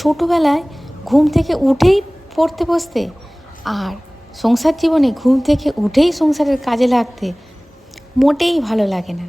ছোটোবেলায় ঘুম থেকে উঠেই পড়তে বসতে আর সংসার জীবনে ঘুম থেকে উঠেই সংসারের কাজে লাগতে মোটেই ভালো লাগে না।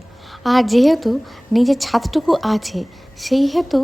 আর যেহেতু নিজের ছাদটুকু আছে সেই হেতু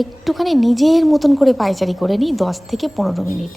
একটুখানি নিজের মতন করে পায়চারি করে নিই দশ থেকে পনেরো মিনিট।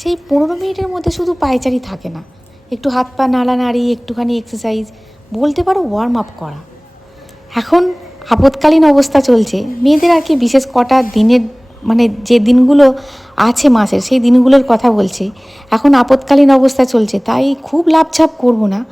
সেই পনেরো মিনিটের মধ্যে শুধু পায়চারি থাকে না। একটু হাত পা নাড়া নাড়ি, একটুখানি এক্সারসাইজ বলতে পারো ওয়ার্ম আপ করা। এখন আপৎকালীন অবস্থা চলছে, মেয়েদের আর কি বিশেষ কটা দিনের মানে যে দিনগুলো আছে মাসের, সেই দিনগুলোর কথা বলছি। এখন আপৎকালীন অবস্থা চলছে, তাই খুব লাভঝাপ করব না।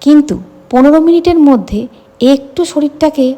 কিন্তু পনেরো মিনিটের মধ্যে একটু শরীরটাকে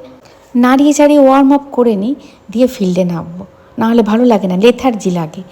নাড়িয়ে চাড়িয়ে ওয়ার্ম আপ করে নিই, দিয়ে ফিল্ডে নামবো। নাহলে ভালো লাগে না লেথার্জি লাগে।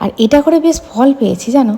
আর এটা করে বেশ ফল পেয়েছি, জানো?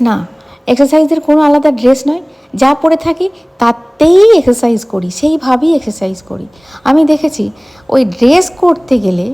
না এক্সারসাইজের কোনো আলাদা ড্রেস নয়। যা পরে থাকি, তাতেই এক্সারসাইজ করি সেইভাবেই এক্সারসাইজ করি। আমি দেখেছি, ওই ড্রেস করতে গেলে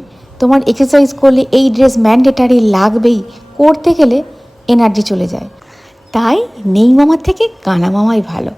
তোমার এক্সারসাইজ করলে এই ড্রেস ম্যান্ডেটারি লাগবেই। করতে গেলে এনার্জি চলে যায়। তাই নেই মামার থেকে কানা মামাই ভালো।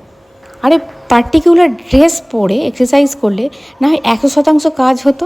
আরে পার্টিকুলার ড্রেস পরে এক্সারসাইজ করলে না হয় একশো শতাংশ কাজ হতো,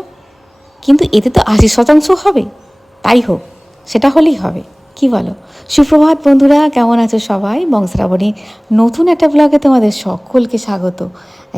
কিন্তু এতে তো আশি শতাংশ হবে। তাই হোক, সেটা হলেই হবে। কি বলো? সুপ্রভাত বন্ধুরা, কেমন আছো সবাই? বংশরাবণী নতুন একটা ব্লগে তোমাদের সকলকে স্বাগত।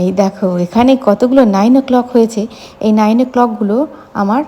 এই দেখো, এখানে কতগুলো নাইন ও ক্লক হয়েছে। এই নাইন ও ক্লকগুলো আমার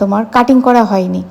তোমার কাটিং করা হয়নি।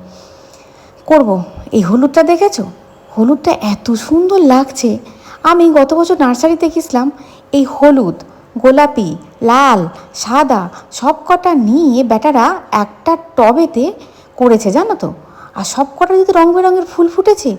করব। এই হলুদটা দেখেছ? হলুদটা এত সুন্দর লাগছে। আমি গত বছর নার্সারিতে গেছিলাম, এই হলুদ, গোলাপি, লাল, সাদা সব কটা নিয়ে বেটারা একটা টবেতে করেছে, জানো তো? আর সব কটা যদি রং বেরঙের ফুল ফুটেছে,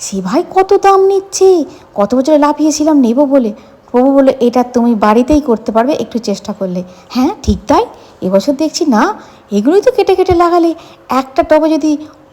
সে ভাই কত দাম নিচ্ছে? কত বছরে লাফিয়েছিলাম, নেব বলে। প্রভু বলে এটা তুমি বাড়িতেই করতে পারবে, একটু চেষ্টা করলে। হ্যাঁ ঠিক তাই। এবছর দেখছি না এগুলোই তো কেটে কেটে লাগালে। একটা টবে যদি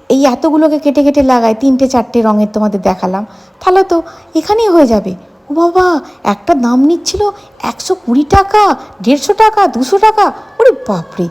এই এতগুলোকে কেটে কেটে লাগায়, তিনটে চারটে রঙের তোমাদের দেখালাম, তাহলে তো এখানেই হয়ে যাবে। ও বাবা, একটা দাম নিচ্ছিল একশো কুড়ি টাকা, দেড়শো টাকা, দুশো টাকা। ওরে বাপরে!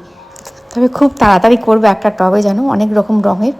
তবে খুব তাড়াতাড়ি করবে একটা টবে যেন অনেক রকম রঙের।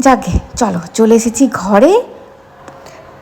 যাকে চলো, চলে এসেছি ঘরে।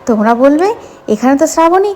তোমরা বলবে, এখানে তো শ্রাবণী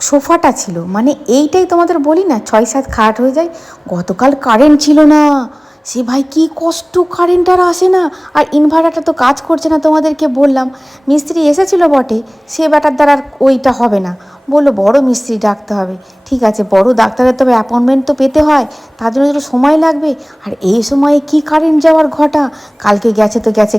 সোফাটা ছিল। মানে এইটাই তোমাদের বলি না ছয় সাত খাট হয়ে যায়। গতকাল কারেন্ট ছিল না। সে ভাই কি কষ্ট কারেন্ট আর আসে না। আর ইনভার্টারটা তো কাজ করছে না তোমাদেরকে বললাম। মিস্ত্রি এসেছিল বটে, সে ব্যাটার দ্বারা আর ওইটা হবে না। বলল, বড় মিস্ত্রি ডাকতে হবে। ঠিক আছে, বড় ডাক্তারের তবে অ্যাপয়েন্টমেন্ট তো পেতে হয়। তার জন্য তো সময় লাগবে। আর এই সময়ে কি কারেন্ট যাওয়ার ঘটা? কালকে গেছে তো গেছে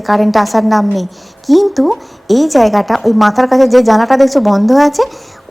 কারেন্ট আসার নাম নেই। কিন্তু এই জায়গাটা, ওই মাথার কাছে যে জানালাটা দেখছ বন্ধ আছে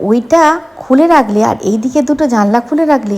ওইটা খুলে রাখলে আর এই দিকে দুটো জানলা খুলে রাখলে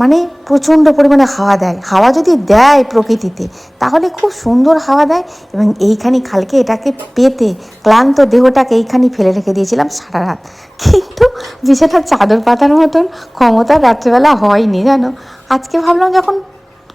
মানে প্রচণ্ড পরিমাণে হাওয়া দেয়। হাওয়া যদি দেয় প্রকৃতিতে, তাহলে খুব সুন্দর হাওয়া দেয় এবং এইখানে খালকে এটাকে পেতে, ক্লান্ত দেহটাকে এইখানে ফেলে রেখে দিয়েছিলাম সারা রাত। কিন্তু বিছানা চাদর পাতার মতন ক্ষমতা রাত্রেবেলা হয়নি, জানো? আজকে ভাবলাম যখন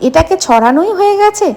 এটাকে ছড়ানোই হয়ে গেছে,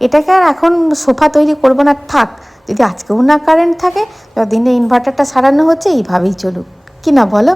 এটাকে আর এখন সোফা তৈরি করব না, থাক, যদি আজকেও না কারেন্ট থাকে, যতদিনে ইনভার্টারটা সারানো হচ্ছে, এইভাবেই চলুক। কি না বলো?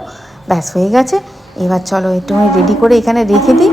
ব্যাস, হয়ে গেছে। এবার চলো, একটু রেডি করে এখানে রেখে দিই।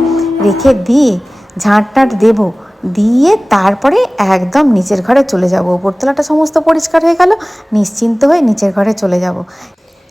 রেখে দিয়ে ঝাঁট টাট দেবো। দিয়ে তারপরে একদম নিচের ঘরে চলে যাব। উপরতলাটা সমস্ত পরিষ্কার হয়ে গেল। নিশ্চিন্ত হয়ে নিচের ঘরে চলে যাব।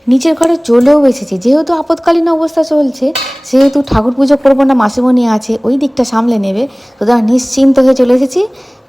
নিচের ঘরে চলেও এসেছি। যেহেতু আপৎকালীন অবস্থা চলছে, সেহেতু ঠাকুর পুজো করব না, মাসিমণি আছে, ওই দিকটা সামলে নেবে। সুতরাং নিশ্চিন্ত হয়ে চলে এসেছি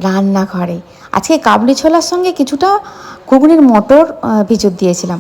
রান্নাঘরে। আজকে কাবলি ছোলার সঙ্গে কিছুটা ঘুগনির মটর ভিজত দিয়েছিলাম।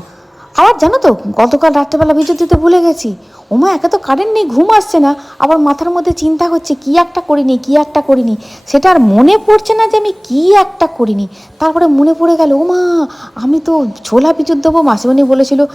আবার জানো তো, গতকাল রাত্রেবেলা ভিজত দিতে ভুলে গেছি। ওমা, একে তো কারেন্ট নেই, ঘুম আসছে না। আবার মাথার মধ্যে চিন্তা হচ্ছে, কি একটা করিনি, কি একটা করিনি। সেটা আর মনে পড়ছে না যে আমি কি একটা করিনি। তারপরে মনে পড়ে গেল, ওমা, আমি তো ছোলা বিদ্যুৎ দেবো, মাসিমণি বলেছিল।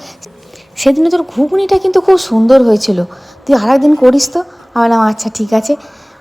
সেদিনে তোর ঘুগনিটা কিন্তু খুব সুন্দর হয়েছিল। তুই আর একদিন করিস তো? আমি বললাম আচ্ছা ঠিক আছে।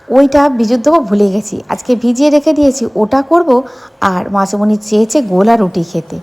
ওইটা বিদ্যুৎ দেবো, ভুলে গেছি। আজকে ভিজিয়ে রেখে দিয়েছি, ওটা করব। আর মাসিমণি চেয়েছে গোলা রুটি খেতে।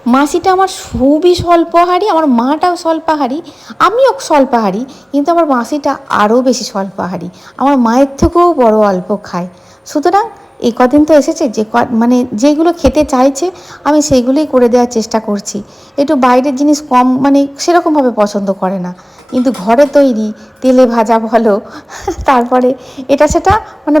মাসিটা আমার খুবই স্বল্পহারী, আমার মাটাও স্বল্পাহারী, আমিও স্বল্পাহারী, কিন্তু আমার মাসিটা আরও বেশি স্বল্পাহারী। আমার মায়ের থেকেও বড় অল্প খায়। সুতরাং এই কদিন তো এসেছে, যে মানে যেগুলো খেতে চাইছে, আমি সেইগুলোই করে দেওয়ার চেষ্টা করছি। একটু বাইরের জিনিস কম মানে সেরকমভাবে পছন্দ করে না। কিন্তু ঘরে তৈরি, তেলে ভাজা বলো, তারপরে এটা সেটা মানে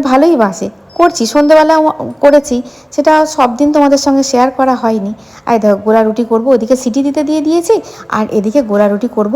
ভালোই বাসে। করছি, সন্ধেবেলা করেছি, সেটা সব দিন তোমাদের সঙ্গে শেয়ার করা হয়নি। আর দেখো গোলা রুটি করব, ওদিকে সিটি দিতে দিয়ে দিয়েছি, আর এদিকে গোলা রুটি করব,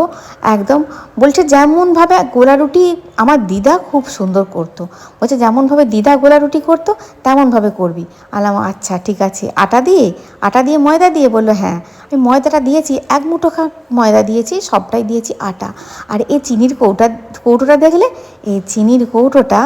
একদম। বলছে, যেমনভাবে গোলা রুটি আমার দিদা খুব সুন্দর করতো। বলছে, যেমনভাবে দিদা গোলা রুটি করতো, তেমনভাবে করবি। আলাম আচ্ছা ঠিক আছে। আটা দিয়ে আটা দিয়ে ময়দা দিয়ে বলল হ্যাঁ আমি ময়দাটা দিয়েছি, এক মুঠো খা ময়দা দিয়েছি, সবটাই দিয়েছি আটা। আর এই চিনির কৌটা, কৌটোটা দেখলে, এই চিনির কৌটোটা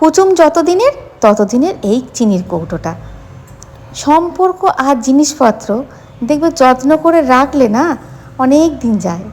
কুচুম যত দিনের তত দিনের এই চিনির কৌটোটা। সম্পর্ক আর জিনিসপত্র দেখবে যত্ন করে রাখলে না অনেক দিন যায়।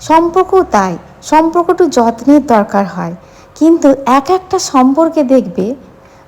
সম্পর্কও তাই, সম্পর্কটু যত্নের দরকার হয়। কিন্তু এক একটা সম্পর্কে দেখবে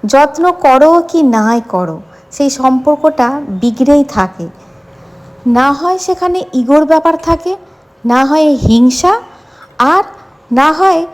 যত্ন করো কি নাই করো, সেই সম্পর্কটা বিগড়েই থাকে। না হয় সেখানে ইগোর ব্যাপার থাকে, না হয় হিংসা, আর না হয়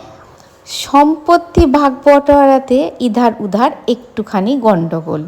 সম্পত্তি ভাগ বটোয়ারাতে ইধার উধার একটুখানি গণ্ডগোল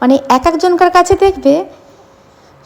মানে এক একজনকার কাছে দেখবে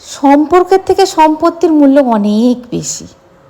সম্পর্কের থেকে সম্পত্তির মূল্য অনেক বেশি।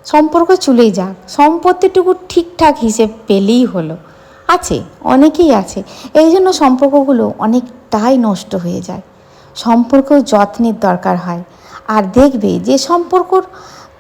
সম্পর্ক চলেই যাক, সম্পত্তিটুকু ঠিকঠাক হিসেব পেলেই হলো। আছে, অনেকেই আছে। এই জন্য সম্পর্কগুলো অনেকটাই নষ্ট হয়ে যায়। সম্পর্ক যত্নের দরকার হয়। আর দেখবে যে সম্পর্ক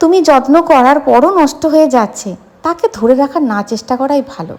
তুমি যত্ন করার পরও নষ্ট হয়ে যাচ্ছে। তাকে ধরে রাখার না চেষ্টা করাই ভালো।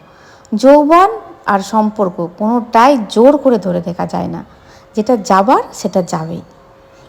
যৌবন আর সম্পর্ক কোনোটাই জোর করে ধরে দেখা যায় না। যেটা যাবার, সেটা যাবেই।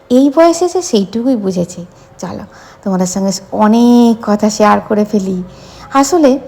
এই বয়সে এসে সেইটুকুই বুঝেছে। চলো, তোমাদের সঙ্গে অনেক কথা শেয়ার করে ফেলি। আসলে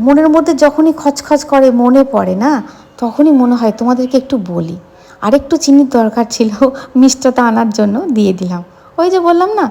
মনের মধ্যে যখনই খচখচ করে, মনে পড়ে না, তখনই মনে হয় তোমাদেরকে একটু বলি। আর একটু চিনির দরকার ছিল, মিষ্টতা আনার জন্য দিয়ে দিলাম। ওই যে বললাম না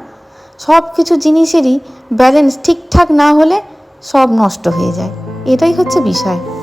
সব কিছু জিনিসেরই ব্যালেন্স ঠিকঠাক না হলে সব নষ্ট হয়ে যায়। এটাই হচ্ছে বিষয়।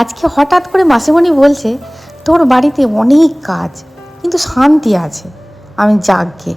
আজকে হঠাৎ করে মাসিমণি বলছে, তোর বাড়িতে অনেক কাজ, কিন্তু শান্তি আছে। আমি যাকগে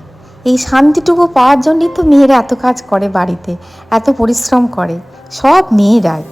এই শান্তিটুকু পাওয়ার জন্যই তো মেয়েরা এত কাজ করে বাড়িতে, এত পরিশ্রম করে। সব মেয়েরাই।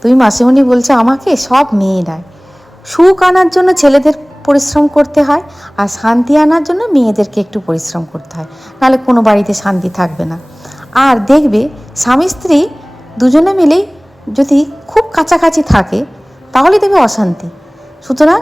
তুমি মাসিমণি বলছো আমাকে, সব মেয়েরাই। সুখ আনার জন্য ছেলেদের পরিশ্রম করতে হয়, আর শান্তি আনার জন্য মেয়েদেরকে একটু পরিশ্রম করতে হয়। নাহলে কোনো বাড়িতে শান্তি থাকবে না। আর দেখবে স্বামী স্ত্রী দুজনে মিলেই যদি খুব কাছাকাছি থাকে তাহলে দেবে অশান্তি। সুতরাং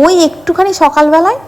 ওই একটুখানি সকালবেলায়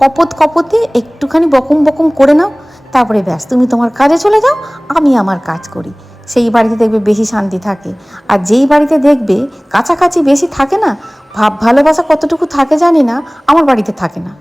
কপত কপতে একটুখানি বকুম বকম করে নাও, তারপরে ব্যাস, তুমি তোমার কাজে চলে যাও, আমি আমার কাজ করি। সেই বাড়িতে দেখবে বেশি শান্তি থাকে। আর যেই বাড়িতে দেখবে কাছাকাছি বেশি থাকে না, ভাব ভালোবাসা কতটুকু থাকে জানি না, আমার বাড়িতে থাকে না।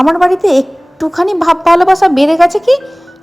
আমার বাড়িতে একটুখানি ভাব ভালোবাসা বেড়ে গেছে কি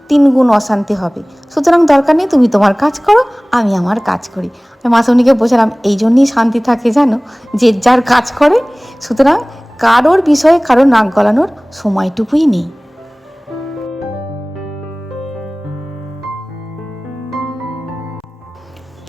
তিন গুণ অশান্তি হবে। সুতরাং দরকার নেই তুমি তোমার কাজ করো, আমি আমার কাজ করি। আমি মাসুনিকে বোঝালাম, এই জন্যই শান্তি থাকে জানো? যে যার কাজ করে, সুতরাং কারোর বিষয়ে কারও নাক গলানোর সময়টুকুই নেই।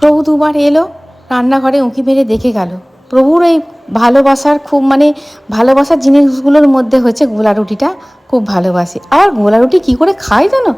প্রভু দুবার এলো, রান্নাঘরে উঁকি মেরে দেখে গেল। প্রভুর এই ভালোবাসার খুব মানে ভালোবাসার জিনিসগুলোর মধ্যে হচ্ছে গোলা রুটিটা খুব ভালোবাসে। আর গোলা রুটি কী করে খায় জানো?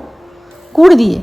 গুড় দিয়ে,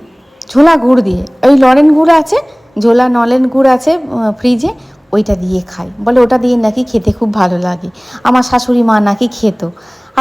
ঝোলা গুড় দিয়ে, ওই লরেন গুড় আছে, ঝোলা নলেন গুড় আছে ফ্রিজে ওইটা দিয়ে খাই। বলে ওটা দিয়ে নাকি খেতে খুব ভালো লাগে। আমার শাশুড়ি মা নাকি খেত।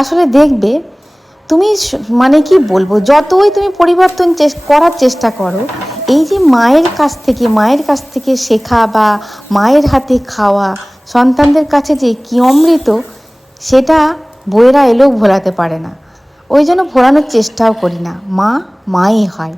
আসলে দেখবে, তুমি মানে কি বলব, যতই তুমি পরিবর্তন করার চেষ্টা করো, এই যে মায়ের কাছ থেকে, মায়ের কাছ থেকে শেখা বা মায়ের হাতে খাওয়া সন্তানদের কাছে যে কি অমৃত, সেটা বইয়েরা এলেও ভোলাতে পারে না। ওই জন্য ভোলানোর চেষ্টাও করি না। মা, মাই হয়।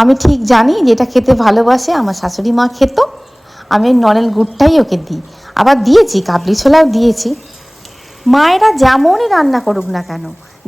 আমি ঠিক জানি যেটা খেতে ভালোবাসে, আমার শাশুড়ি মা খেত। আমি নলেন গুড়টাই ওকে দিই। আবার দিয়েছি, কাবলি ছোলাও দিয়েছি। মায়েরা যেমনই রান্না করুক না কেন,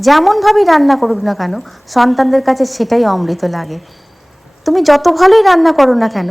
যেমনভাবেই রান্না করুক না কেন, সন্তানদের কাছে সেটাই অমৃত লাগে। তুমি যত ভালোই রান্না করো না কেন,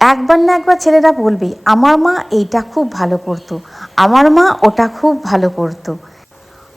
একবার না একবার ছেলেরা বলবেই, আমার মা এইটা খুব ভালো করতো, আমার মা ওটা খুব ভালো করতো।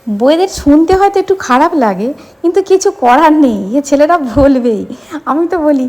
বইদের শুনতে হয়তো একটু খারাপ লাগে, কিন্তু কিছু করার নেই, এ ছেলেরা বলবেই। আমি তো বলি,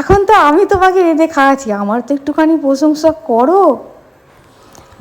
এখন তো আমি তোমাকে রেঁধে খাওয়াচ্ছি, আমার তো একটুখানি প্রশংসা করো।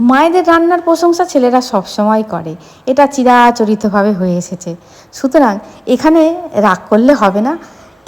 মায়েদের রান্নার প্রশংসা ছেলেরা সবসময় করে, এটা চিরাচরিতভাবে হয়ে এসেছে। সুতরাং এখানে রাগ করলে হবে না।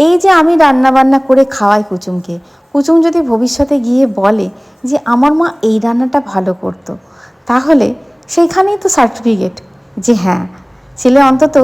এই যে আমি রান্না বান্না করে খাওয়াই কুচুমকে, কুচুম যদি ভবিষ্যতে গিয়ে বলে যে, আমার মা এই রান্নাটা ভালো করতো, তাহলে সেইখানেই তো সার্টিফিকেট যে হ্যাঁ ছেলে অন্তত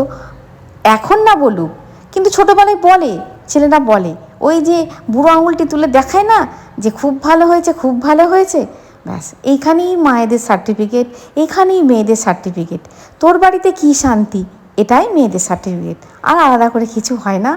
এখন না বলুক, কিন্তু ছোটোবেলায় বলে ছেলেরা বলে। ওই যে বুড়ো আঙুলটি তুলে দেখায় না, যে খুব ভালো হয়েছে, খুব ভালো হয়েছে? ব্যাস, এইখানেই মায়েদের সার্টিফিকেট এখানেই মেয়েদের সার্টিফিকেট তোর বাড়িতে কী শান্তি? এটাই মেয়েদের সার্টিফিকেট আর আলাদা করে কিছু হয় না।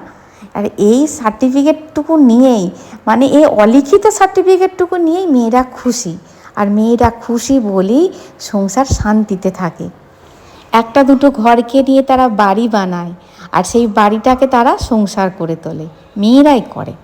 আর এই সার্টিফিকেটটুকু নিয়েই মানে এই অলিখিত সার্টিফিকেটটুকু নিয়েই মেয়েরা খুশি। আর মেয়েরা খুশি বলেই সংসার শান্তিতে থাকে। একটা দুটো ঘরকে নিয়ে তারা বাড়ি বানায়, আর সেই বাড়িটাকে তারা সংসার করে তোলে, মেয়েরাই করে।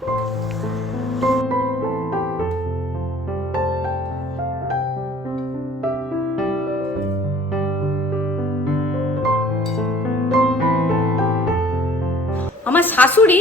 আমার শাশুড়ি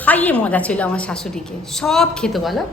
খাইয়ে মজা ছিল আমার শাশুড়িকে। সব খেত বলো,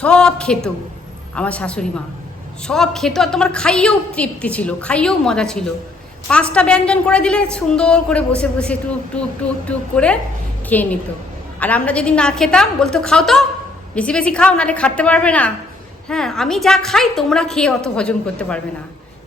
সব খেত। আমার শাশুড়ি মা। সব খেত আর তোমার খাইয়েও তৃপ্তি ছিল খাইয়েও মজা ছিল। পাঁচটা ব্যঞ্জন করে দিলে সুন্দর করে বসে বসে টুক টুক টুক টুক করে খেয়ে নিত। আর আমরা যদি না খেতাম বলতো খাও তো বেশি বেশি খাও নাহলে খাটতে পারবে না। হ্যাঁ আমি যা খাই তোমরা খেয়ে অত হজম করতে পারবে না।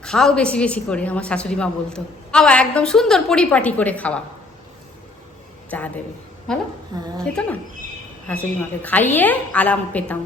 খাও বেশি বেশি করে আমার শাশুড়ি মা বলতো। খাওয়া একদম সুন্দর পরিপাটি করে খাওয়া। চা দেবে। ভালো? খেতো না? শাশুড়ি মাকে খাইয়ে আরাম পেতাম।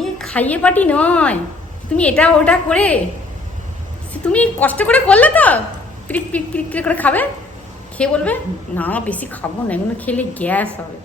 এ খাইয়ে পাটি নয়। তুমি এটা ওটা করে তুমি কষ্ট করে করলে তো? পিরিক পিরিক পিরিক করে খাবে? খেয়ে বলবে, না, বেশি খাব না, এগুলো খেলে গ্যাস হবে।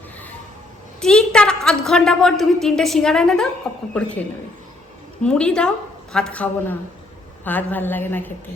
ঠিক তার আধ ঘণ্টা পর তুমি তিনটে সিঙ্গারা এনে দাও, কপ কপ করে খেয়ে নেবে। মুড়ি দাও, ভাত খাব না। ভাত ভালো লাগে না খেতে।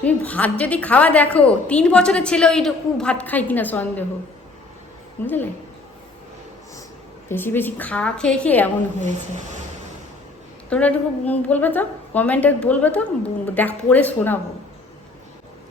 তুমি ভাত যদি খাওয়া দেখো, তিন বছরের ছেলে ওইটুকু ভাত খাই কিনা সন্দেহ। বুঝলে? বেশি বেশি খা, খেয়ে খেয়ে এমন হয়েছে। তোমরা একটু বলবে তো? কমেন্টে বলবে তো? দেখ, পড়ে শোনাবো।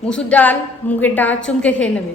মুসুর ডাল, মুগের ডাল চুমকে খেয়ে নেবে।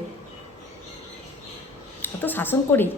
অত শাসন করি।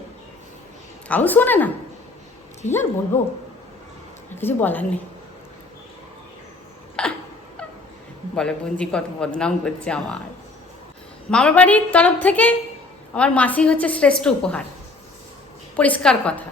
তাও শোনে না। কি আর বলব? আর কিছু বলার নেই। বলে বঞ্জি কত বদনাম করছে আমার। মামার বাড়ির তরফ থেকে আমার মাসি হচ্ছে শ্রেষ্ঠ উপহার। পরিষ্কার কথা।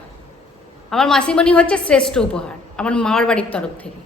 আমার মাসিমণি হচ্ছে শ্রেষ্ঠ উপহার। আমার মামার বাড়ির তরফ থেকে।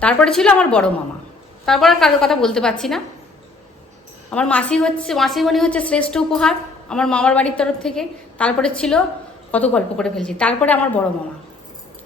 তারপরে ছিল আমার বড় মামা। তারপর আর কারোর কথা বলতে পারছি না। আমার মাসি হচ্ছে মাসিমণি হচ্ছে শ্রেষ্ঠ উপহার আমার মামার বাড়ির তরফ থেকে। তারপরে ছিল কত গল্প করে ফেলছি। তারপরে আমার বড় মামা।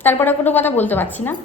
তারপরে কোনো কথা বলতে পারছি না।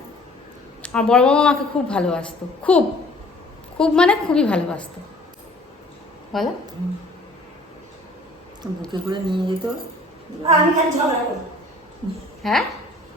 আমার বড় মামা আমাকে খুব ভালোবাসতো। খুব খুব মানে খুবই ভালোবাসতো। বলো। বুকে করে নিয়ে যেত। হ্যাঁ?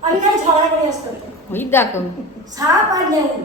আমি খালি ঝগড়া করে আসতে ওই দেখো। সাপ আর নেউল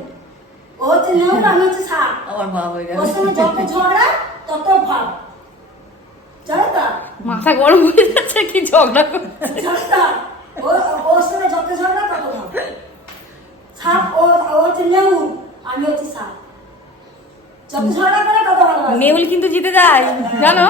ও হচ্ছে নেউল আমি হচ্ছে সাপ। আমার মা হয়ে গেল। ওর সঙ্গে যত ঝগড়া তত ভাব। জানো তো? মাথা গরম হয়ে যাচ্ছে কি ঝগড়া করছে? জানো তো? ও- ওর সঙ্গে যত ঝগড়া তত ভাব। সাপ ও হচ্ছে আমি হচ্ছে সাপ। যত ঝগড়া করে তত ভালোবাসে। নেউল কিন্তু জিতে যায় জানো?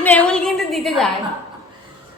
নেউল কিন্তু জিতে যায়।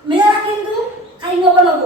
মেয়েরা কিন্তু খালি নেব নেব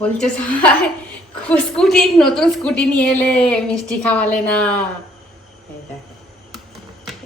বলছে সবাই স্কুটি, নতুন স্কুটি নিয়ে এলে মিষ্টি খাওয়ালে না।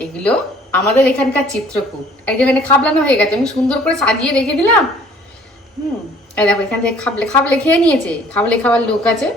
এগুলো আমাদের এখানকার চিত্রকূট। এই যেখানে খাবলানো হয়ে গেছে, আমি সুন্দর করে সাজিয়ে রেখে দিলাম। হুম দেখো, এখান থেকে খাবলে খাবলে খেয়ে নিয়েছে। খাবলে খাওয়ার লোক আছে।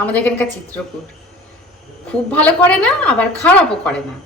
আমাদের এখানকার চিত্রকূট। খুব ভালো করে না, আবার খারাপও করে না।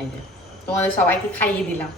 এই তোমাদের সবাইকে খাইয়ে দিলাম।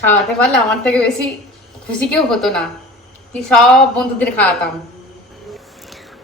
খাওয়াতে পারলে আমার থেকে বেশি খুশি কেউ হতো না। তুই সব বন্ধুদের খাওয়াতাম।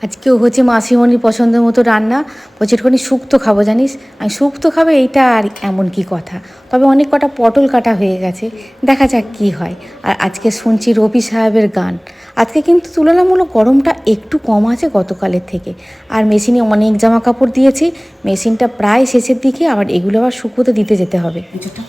আজকেও হচ্ছে মাসিমণির পছন্দের মতো রান্না একটুখানি শুক্তো খাব জানিস? আমি শুক্তো খাবে এইটা আর এমন কি কথা? তবে অনেক কটা পটল কাটা হয়ে গেছে দেখা যাক কি হয়। আর আজকে শুনছি রবি সাহেবের গান। আজকে কিন্তু তুলনামূলক গরমটা একটু কম আছে গতকালের থেকে। আর মেশিনে অনেক জামা কাপড় দিয়েছি মেশিনটা প্রায় শেষের দিকে আবার এগুলো আবার শুকোতে দিতে যেতে হবে। কিছুটা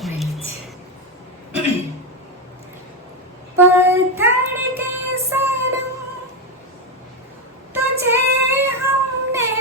पत्थर के सनम तुझे हमने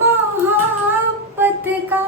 मोहब्बत का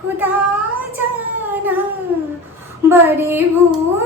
खुदा जाना बड़ी पत्थर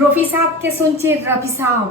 রফি সাহেবকে শুনছে, রফি সাহেব।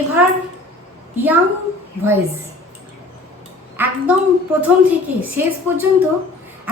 এবার ইয়াং ভয়েস। একদম প্রথম থেকে শেষ পর্যন্ত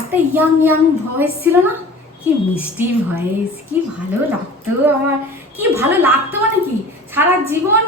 একটা ইয়াং ইয়াং ভয়েস ছিল না? কি মিষ্টি ভয়েস, কি ভালো লাগতো আমার। কি ভালো লাগতো মানে কি? সারা জীবন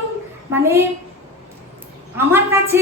মানে আমার কাছে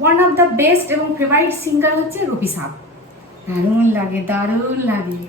ওয়ান অফ দ্য বেস্ট এবং ফেভারিট সিঙ্গার হচ্ছে রবি সাহেব। দারুণ লাগে দারুণ লাগে।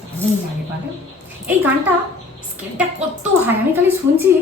দারুণ লাগে বলো এই গানটা স্কেলটা কত হাই আমি খালি শুনছি,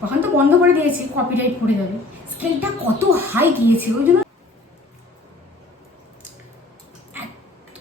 তখন তো বন্ধ করে দিয়েছি কপিরাইট পড়ে যাবে। স্কেলটা কত হাই গিয়েছে, ওই জন্য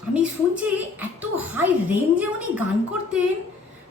আমি শুনছি এত হাই রেঞ্জে উনি গান করতেন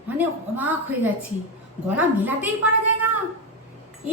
মানে অবাক হয়ে যাচ্ছি। গলা মেলাতেই পারা যায় না।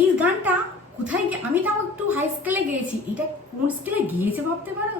এই গানটা কোথায় গিয়ে, আমি তাও একটু হাই স্কেলে গিয়েছি। এটা কোন স্কেলে গিয়েছে ভাবতে পারো?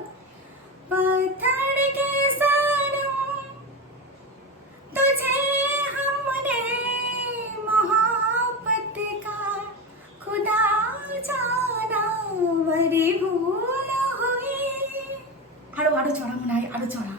চড়া মনে হয় চড়া।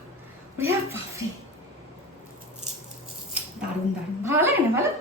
বাপরে। দারুণ দারুণ। ভালো লাগে না ভালো?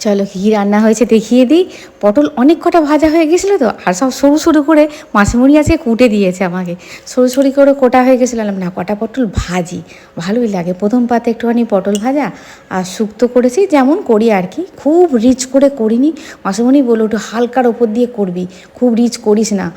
চলো কী রান্না হয়েছে দেখিয়ে দিই। পটল অনেক কটা ভাজা হয়ে গেছিল তো আর সব সরু সরু করে মাসিমণি আজকে কুটে দিয়েছে আমাকে। সরু সরু করে কোটা হয়ে গেছিল বললাম, না কটা পটল ভাজি। ভালোই লাগে প্রথম পাতে একটুখানি পটল ভাজা আর শুক্তো করেছি যেমন করি আর কি। খুব রিচ করে করিনি। মাসিমণি বলল একটু হালকার ওপর দিয়ে করবি। খুব রিচ করিস না।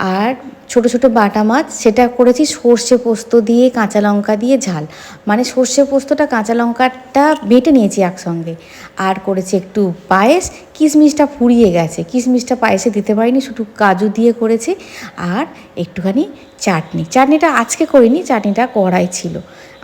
আর ছোট ছোট বাটা মাছ, সেটা করেছি সর্ষে পোস্ত দিয়ে কাঁচা লঙ্কা দিয়ে ঝাল। মানে সর্ষে পোস্তটা, কাঁচা লঙ্কাটা বেটে নিয়েছি একসঙ্গে। আর করেছি একটু পায়েস, কিশমিশটা ফুরিয়ে গেছে। কিশমিশটা পায়েসে দিতে পারিনি, শুধু কাজু দিয়ে করেছি। আর একটুখানি চাটনি। চাটনিটা আজকে করিনি, চাটনিটা কড়াই ছিল,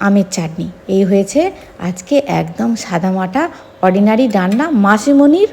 আমের চাটনি। এই হয়েছে আজকে একদম সাদামাটা অর্ডিনারি রান্না, মাসিমণির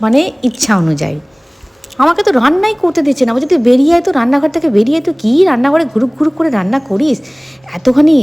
মানে ইচ্ছা অনুযায়ী। আমাকে তো রান্নাই করতে দিচ্ছে না। তুই বেরিয়ে তো রান্নাঘর থেকে বেরিয়ে তো কী রান্নাঘরে ঘুরুক ঘুরুক করে রান্না করিস? এতখানি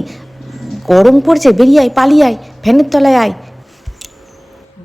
গরম পড়ছে, বেরিয়ে আয় পালিয়ে আয় ফ্যানের তলায় আয়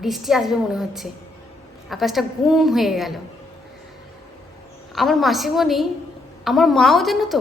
বৃষ্টি আসবে মনে হচ্ছে। আকাশটা গুম হয়ে গেল। আমার মাসিমণি, আমার মাও যেন তো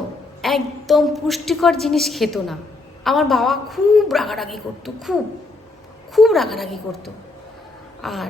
একদম পুষ্টিকর জিনিস খেত না। আমার বাবা খুব রাগারাগি করতো, খুব খুব রাগারাগি করতো। আর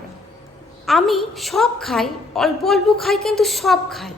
আমি সব খাই, অল্প অল্প খাই কিন্তু সব খাই।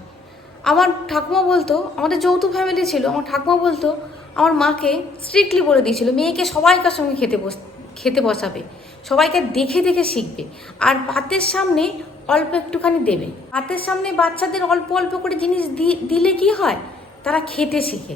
আমার ঠাকুমা বলতো, আমাদের যৌথ ফ্যামিলি ছিল, আমার ঠাকুমা বলতো, আমার মাকে স্ট্রিক্টলি বলে দিয়েছিল, মেয়েকে সবাইকার সঙ্গে খেতে বস, খেতে বসাবে, সবাইকে দেখে দেখে শিখবে, আর ভাতের সামনে অল্প একটুখানি দেবে। ভাতের সামনে বাচ্চাদের অল্প অল্প করে জিনিস দিলে কি হয়? তারা খেতে শিখে।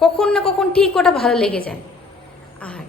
কখন না কখন ঠিক ওটা ভালো লেগে যায়। আর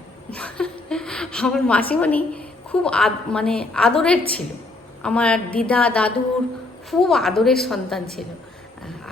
আমার মাসিমণি খুব আদ মানে আদরের ছিল। আমার দিদা, দাদুর খুব আদরের সন্তান ছিল।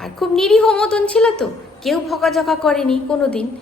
আর খুব নিরীহ মতন ছিল তো। কেউ ভকাঝকা করেনি কোনো দিন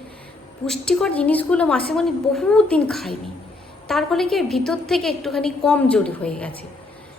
পুষ্টিকর জিনিসগুলো মাসিমণি বহুত দিন খায়নি। তার ফলে কি ভিতর থেকে একটুখানি কমজোরি হয়ে গেছে।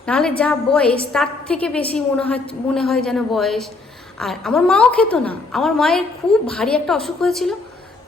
নাহলে যা বয়স, তার থেকে বেশি মনে হয় মনে হয় যেন বয়স। আর আমার মাও খেত না। আমার মায়ের খুব ভারী একটা অসুখ হয়েছিল।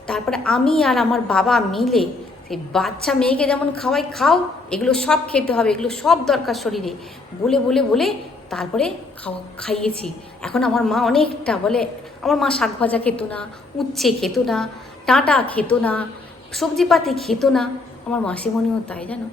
তারপরে আমি আর আমার বাবা মিলে সেই বাচ্চা মেয়েকে যেমন খাওয়াই, খাও, এগুলো সব খেতে হবে, এগুলো সব দরকার শরীরে। বলে বলে বলে তারপরে খাওয়া, খাইয়েছি। এখন আমার মা অনেকটা বলে, আমার মা শাক ভাজা খেত না, উচ্ছে খেত না, ডাঁটা খেত না সবজি সবজিপাতি খেত না। আমার মাসিমণিও তাই, জানো?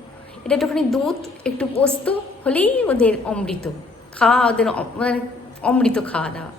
এটা একটুখানি দুধ, একটু পোস্ত, হলেই ওদের অমৃত। খাওয়া ওদের মানে অমৃত খাওয়া দাওয়া।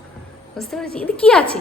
বুঝতে পেরেছি? এতে কী আছে?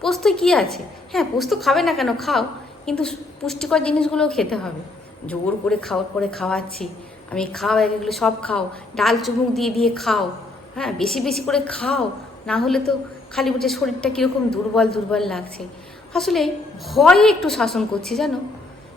পোস্তয় কী আছে? হ্যাঁ পোস্ত খাবে না কেন? খাও। কিন্তু পুষ্টিকর জিনিসগুলো খেতে হবে। জোর করে খাওয়ার পরে খাওয়াচ্ছি। আমি খাও এগুলো সব খাও। ডাল চুমুক দিয়ে দিয়ে খাও। হ্যাঁ বেশি বেশি করে খাও। না হলে তো খালি বলছে শরীরটা কীরকম দুর্বল দুর্বল লাগছে। আসলে ভয়ে একটু শাসন করছি, জানো?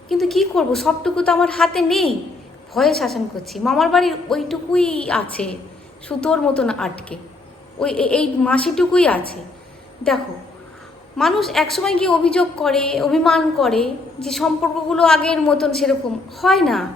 কিন্তু কি করব? সবটুকু তো আমার হাতে নেই। ভয়ে শাসন করছি। মামার বাড়ির ওইটুকুই আছে। সুতোর মতন আটকে। ওই এই মাসিটুকুই আছে। দেখো মানুষ একসময় গিয়ে অভিযোগ করে, অভিমান করে যে সম্পর্কগুলো আগের মতন সেরকম হয় না।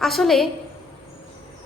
আসলে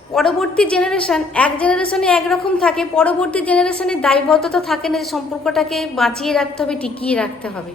পরবর্তী জেনারেশন এক জেনারেশনে একরকম থাকে, পরবর্তী জেনারেশনে দায়বদ্ধতা থাকে না যে সম্পর্কটাকে বাঁচিয়ে রাখতে হবে, টিকিয়ে রাখতে হবে।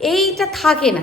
এইটা থাকে না।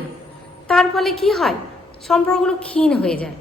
তার ফলে কি হয়? সম্পর্কগুলো ক্ষীণ হয়ে যায়।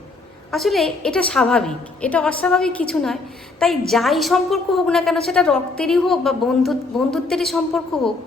আসলে এটা স্বাভাবিক। এটা অস্বাভাবিক কিছু নয়। তাই যাই সম্পর্ক হোক না কেন, সেটা রক্তেরই হোক বা বন্ধু বন্ধুত্বেরই সম্পর্ক হোক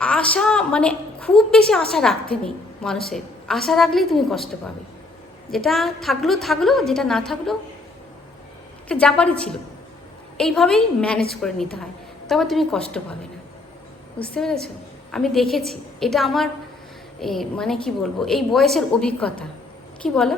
আশা মানে খুব বেশি আশা রাখতে নেই মানুষের। আশা রাখলেই তুমি কষ্ট পাবে। যেটা থাকল থাকল, যেটা না থাকল, এটা যাবারই ছিল। এইভাবেই ম্যানেজ করে নিতে হয়। তবে তুমি কষ্ট পাবে না। বুঝতে পেরেছ? আমি দেখেছি। এটা আমার মানে কি বলব? এই বয়সের অভিজ্ঞতা। কি বলো?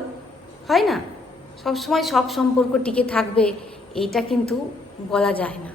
হয় না? সব সময় সব সম্পর্ক টিকে থাকবে, এইটা কিন্তু বলা যায় না।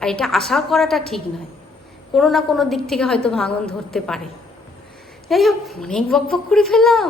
আর এটা আশা করাটা ঠিক নয়। কোনো না কোনো দিক থেকে হয়তো ভাঙন ধরতে পারে। যাই হোক অনেক বক বক করে ফেললাম।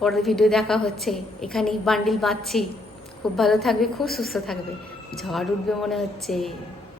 পরের ভিডিও দেখা হচ্ছে। এখানেই বান্ডিল বাঁধছি। খুব ভালো থাকবে, খুব সুস্থ থাকবে। ঝড় উঠবে মনে হচ্ছে।